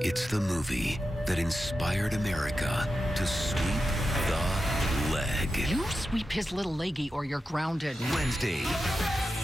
It's the movie that inspired America to sweep the leg. You sweep his little leggy or you're grounded. Wednesday,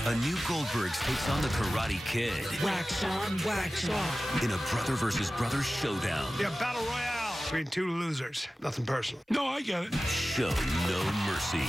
a new Goldbergs takes on the Karate Kid Wax on, wax off. in a brother versus brother showdown. Yeah, battle royale between two losers. Nothing personal. No, I get it. Show no mercy.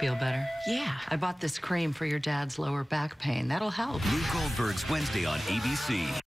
Feel better? Yeah. I bought this cream for your dad's lower back pain. That'll help. New Goldbergs Wednesday on ABC.